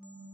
you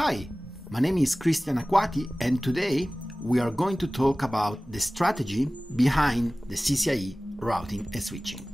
Hi, my name is Christian Aquati, and today we are going to talk about the strategy behind the CCIE routing and switching.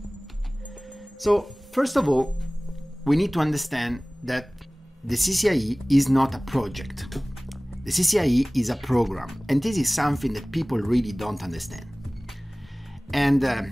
So, first of all, we need to understand that the CCIE is not a project. The CCIE is a program, and this is something that people really don't understand. And uh,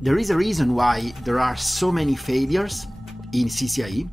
there is a reason why there are so many failures in CCIE.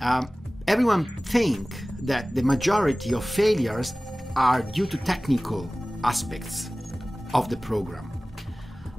Um, everyone think that the majority of failures are due to technical aspects of the program.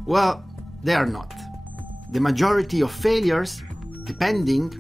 Well, they are not. The majority of failures depending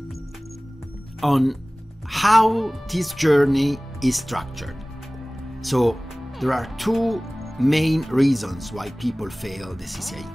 on how this journey is structured. So there are two main reasons why people fail the CCIE.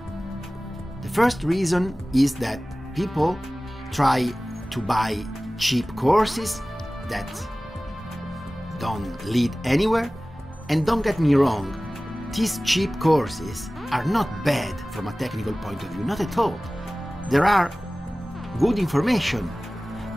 The first reason is that people try to buy cheap courses that don't lead anywhere. And don't get me wrong, these cheap courses are not bad from a technical point of view, not at all. There are good information,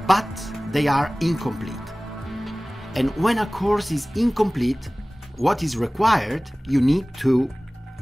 but they are incomplete. And when a course is incomplete, what is required, you need to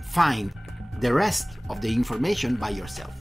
find the rest of the information by yourself.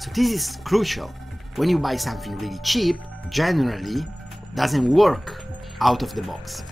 So this is crucial. When you buy something really cheap, generally doesn't work out of the box.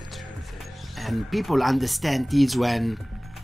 And people understand this when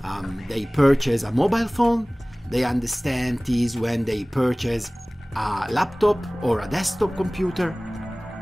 um, they purchase a mobile phone, they understand this when they purchase a laptop or a desktop computer.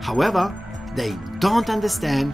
However, they don't understand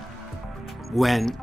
when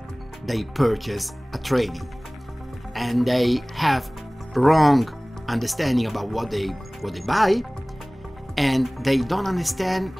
they purchase a training. And they have wrong understanding about what they what they buy and they don't understand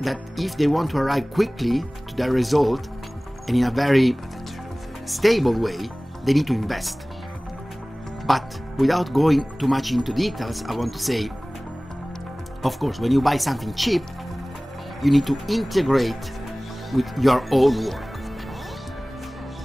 that if they want to arrive quickly to their result and in a very stable way, they need to invest. But without going too much into details, I want to say, of course, when you buy something cheap, you need to integrate with your own work.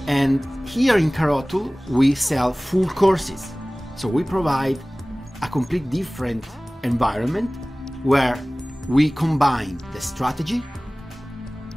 And here in Carotul, we sell full courses. So we provide a complete different environment where we combine the strategy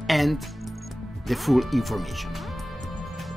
and the full information.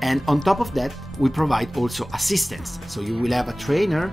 And on top of that, we provide also assistance. So you will have a trainer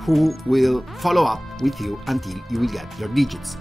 who will follow up with you until you will get your digits.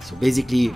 So basically,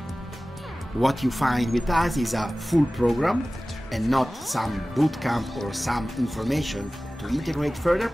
what you find with us is a full program and not some bootcamp or some information to integrate further.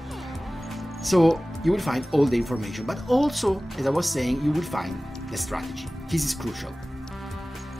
So you will find all the information, but also, as I was saying, you will find the strategy. This is crucial.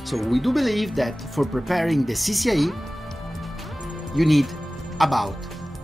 So we do believe that for preparing the CCIE, you need about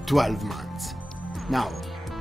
12 months. Now,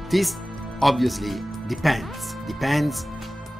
this obviously depends. Depends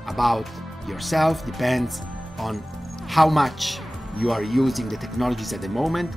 about yourself, depends on how much you are using the technologies at the moment.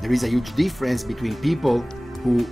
There is a huge difference between people who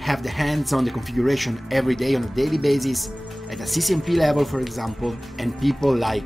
have the hands on the configuration every day on a daily basis at a CCNP level, for example, and people like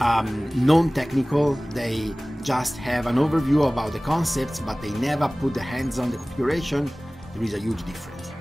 um, non-technical, they just have an overview about the concepts, but they never put the hands on the configuration. There is a huge difference.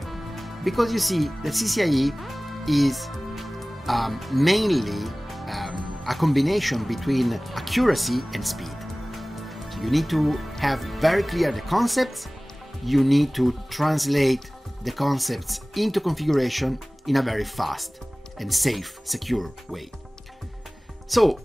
Because you see, the CCIE is um, mainly um, a combination between accuracy and speed. So you need to have very clear the concepts, you need to translate the concepts into configuration in a very fast and safe, secure way. So,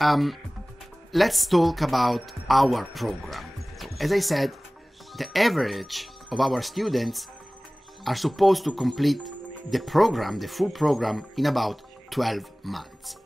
um, let's talk about our program. So, as I said, the average of our students are supposed to complete the program, the full program, in about 12 months.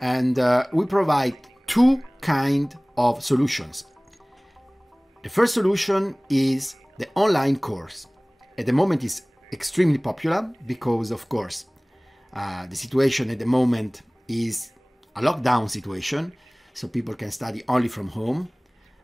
And uh, we provide two kind of solutions. The first solution is the online course. At the moment is extremely popular because of course Uh, the situation at the moment is a lockdown situation, so people can study only from home.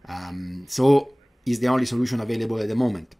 Um, so is the only solution available at the moment.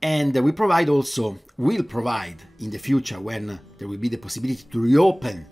And we provide also, will provide in the future when there will be the possibility to reopen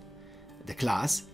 the class,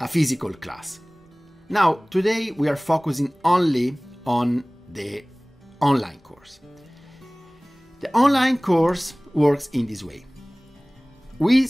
a physical class. Now, today we are focusing only on the online course. The online course works in this way. We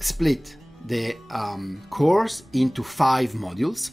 split the um, course into five modules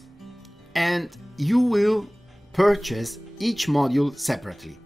and you will purchase each module separately.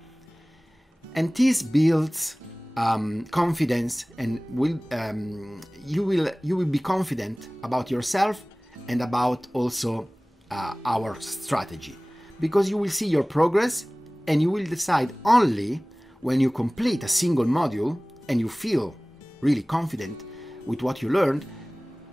And this builds um, confidence and will um, you will you will be confident about yourself and about also uh, our strategy. Because you will see your progress and you will decide only when you complete a single module and you feel really confident with what you learned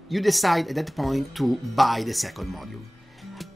you decide at that point to buy the second module.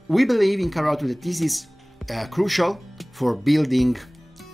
We believe in Carotul that this is uh, crucial for building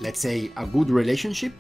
let's say a good relationship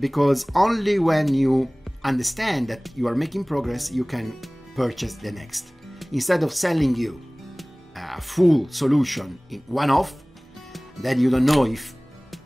because only when you understand that you are making progress you can purchase the next. Instead of selling you a full solution in one off then you don't know if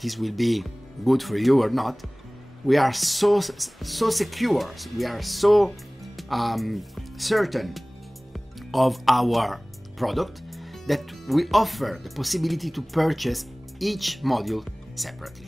this will be good for you or not we are so so secure we are so um, certain of our product that we offer the possibility to purchase each module separately.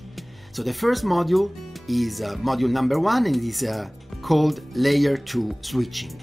So the first module is uh, module number one and is uh, called Layer 2 Switching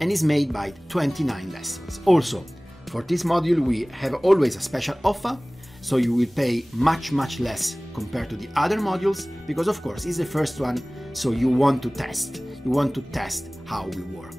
and is made by 29 lessons. Also, for this module we have always a special offer, so you will pay much much less compared to the other modules because of course it's the first one, so you want to test, you want to test how we work.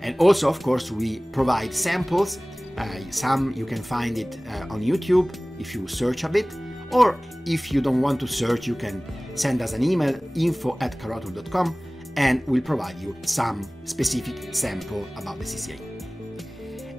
And also of course we provide samples uh, some you can find it uh, on YouTube if you search a bit, or if you don't want to search, you can send us an email info at carotul.com and we'll provide you some specific sample about the CCIE.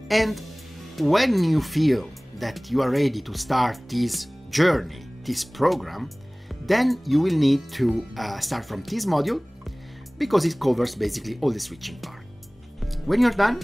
And when you feel that you are ready to start this journey, this program, then you will need to uh, start from this module because it covers basically all the switching part. When you're done,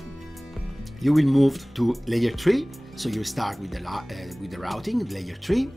you will move to layer 3 so you start with the, uh, with the routing layer 3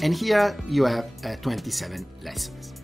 and here you have uh, 27 lessons.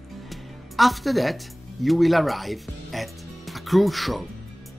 After that you will arrive at a crucial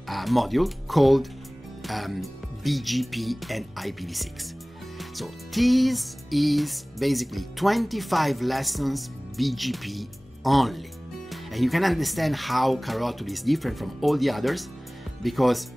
uh, module called um, BGP and IPv6 so this is basically 25 lessons BGP only. And you can understand how Carotul is different from all the others because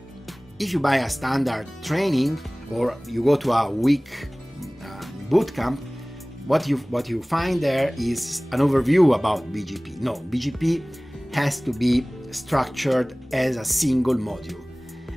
if you buy a standard training or you go to a week uh, bootcamp, what you what you find there is an overview about BGP. No, BGP has to be structured as a single module,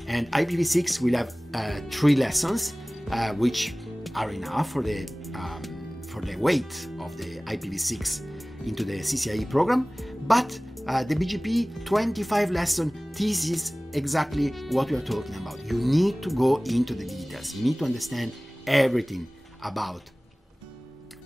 and IPv6 will have uh, three lessons, uh, which are enough for the um, for the weight of the IPv6 into the CCIE program. But uh, the BGP 25 lesson, this is exactly what we are talking about. You need to go into the details. You need to understand everything about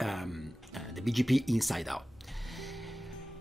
um, uh, the BGP inside out.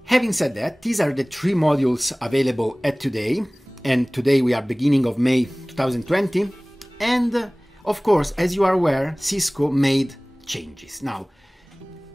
Having said that, these are the three modules available at today, and today we are beginning of May 2020. And uh, of course, as you are aware, Cisco made changes. Now,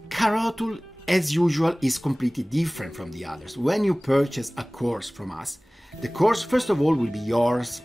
Carotul, as usual, is completely different from the others. When you purchase a course from us, the course, first of all, will be yours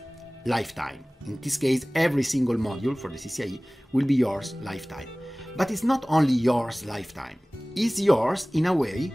lifetime. In this case, every single module for the CCIE will be yours lifetime. But it's not only yours lifetime, it's yours in a way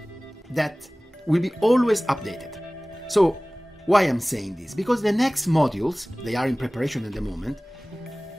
that will be always updated. So, why I'm saying this? Because the next modules, they are in preparation at the moment,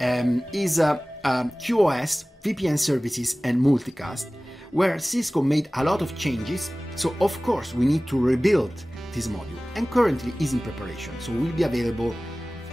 um, is uh, um, QoS, VPN services, and multicast, where Cisco made a lot of changes. So, of course, we need to rebuild this module and currently is in preparation so will be available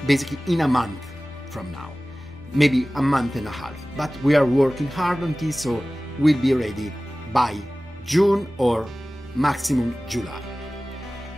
basically in a month from now maybe a month and a half but we are working hard on this so we'll be ready by June or maximum July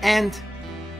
and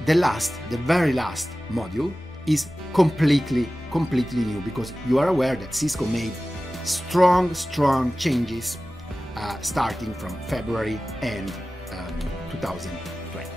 the last the very last module is completely completely new because you are aware that Cisco made strong strong changes uh, starting from February and um, 2020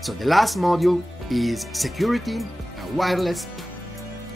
So the last module is security, uh, wireless,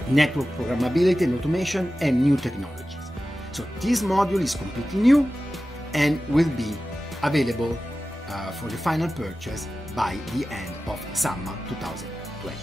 network programmability and automation, and new technologies. So this module is completely new and will be available uh, for the final purchase by the end of summer 2020.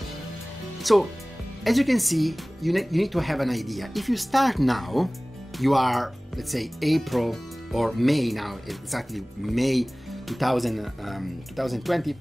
So as you can see, you, ne- you need to have an idea. If you start now, you are, let's say, April or May now, exactly May 2000, um, 2020,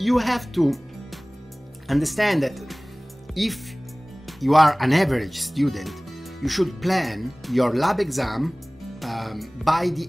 you have to understand that if you are an average student, you should plan your lab exam um, by the,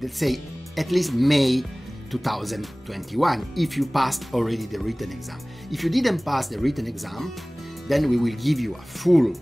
let's say, at least May 2021 if you passed already the written exam. If you didn't pass the written exam, then we will give you a full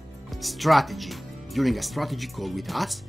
strategy during a strategy call with us.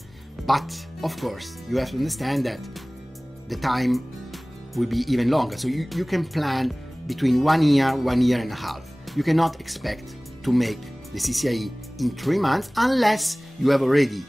But of course, you have to understand that the time will be even longer. So you, you can plan between one year, one year and a half. You cannot expect to make the CCIE in three months unless you have already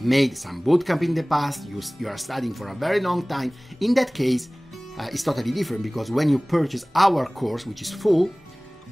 made some bootcamp in the past, you, you are studying for a very long time. In that case, uh, it's totally different because when you purchase our course, which is full,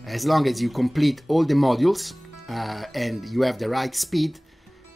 as long as you complete all the modules uh, and you have the right speed,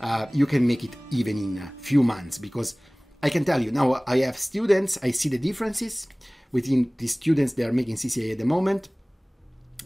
uh, you can make it even in a few months because I can tell you now I have students, I see the differences within the students they are making CCIE at the moment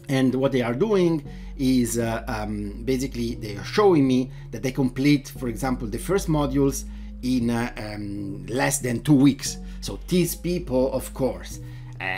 and what they are doing is uh, um, basically they are showing me that they complete for example the first modules in uh, um, less than two weeks. So these people of course uh,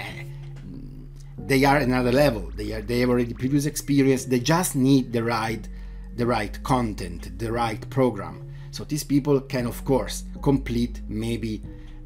they are another level. They are they have already previous experience. They just need the right the right content the right program. So these people can of course complete maybe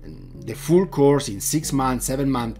um, the full course in six months seven months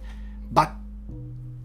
but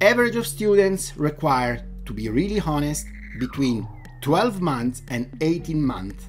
average of students require to be really honest between 12 months and 18 months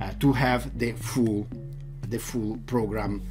uh, to have the full the full program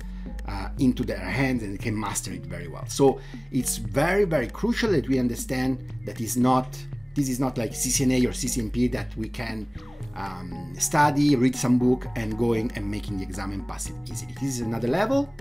uh, into their hands and can master it very well. So it's very very crucial that we understand that is not this is not like ccna or ccnp that we can um, study read some book and going and making the exam and pass it easily. This is another level.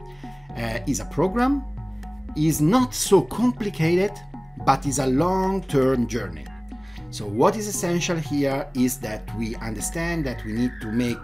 Uh, is a program. Is not so complicated but is a long-term journey. So what is essential here is that we understand that we need to make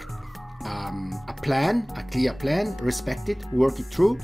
um, a plan, a clear plan, respect it, work it through,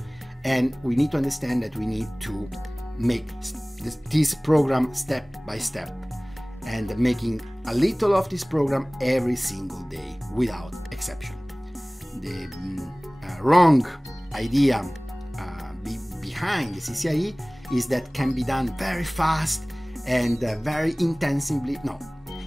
and we need to understand that we need to make this, this program step by step and making a little of this program every single day without exception. The mm, uh, wrong idea uh, be behind the CCIE is that can be done very fast and uh, very intensively. No,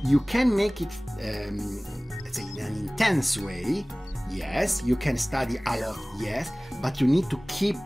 you can make it, um, let's say, in an intense way. Yes, you can study a lot. Yes, but you need to keep,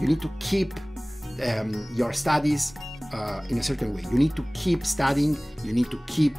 you need to keep um, your studies uh, in a certain way. You need to keep studying. You need to keep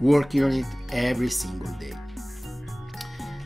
working on it every single day.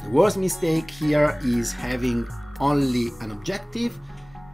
The worst mistake here is having only an objective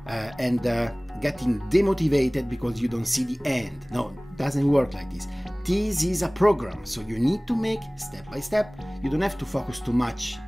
uh, and uh, getting demotivated because you don't see the end. No, doesn't work like this. This is a program, so you need to make step by step. You don't have to focus too much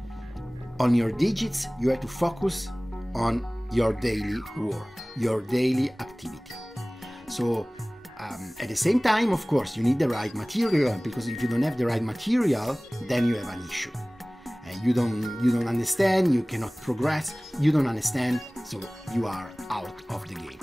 on your digits, you have to focus on your daily work, your daily activity. So, um, at the same time, of course, you need the right material because if you don't have the right material, then you have an issue. Uh, you don't you don't understand, you cannot progress, you don't understand, so you are out of the game.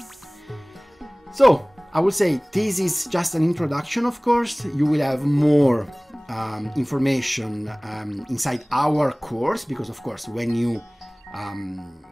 So I would say this is just an introduction, of course. You will have more um, information um, inside our course because, of course, when you um,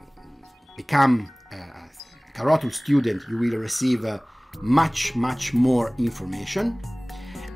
become a student, you will receive uh, much, much more information.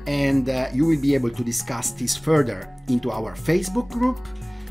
And uh, you will be able to discuss this further into our Facebook group,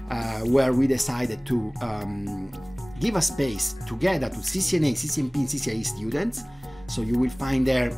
uh, where we decided to um, give a space together to CCNA, CCNP, and CCIE students. So you will find there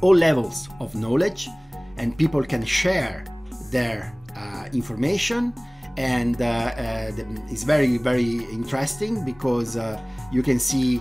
all levels of knowledge, and people can share their uh, information. And uh, uh, it's very, very interesting because uh, you can see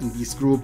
in this group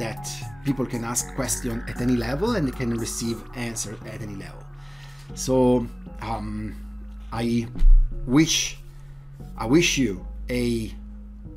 that people can ask questions at any level and they can receive answers at any level. So um, I wish I wish you a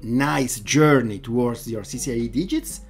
nice journey towards your CCIE digits.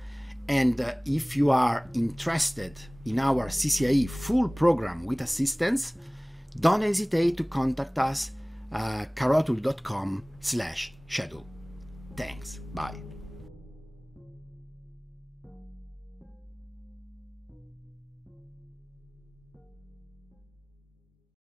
And uh, if you are interested in our CCIE full program with assistance, don't hesitate to contact us uh, carotul.com slash schedule. Thanks. Bye.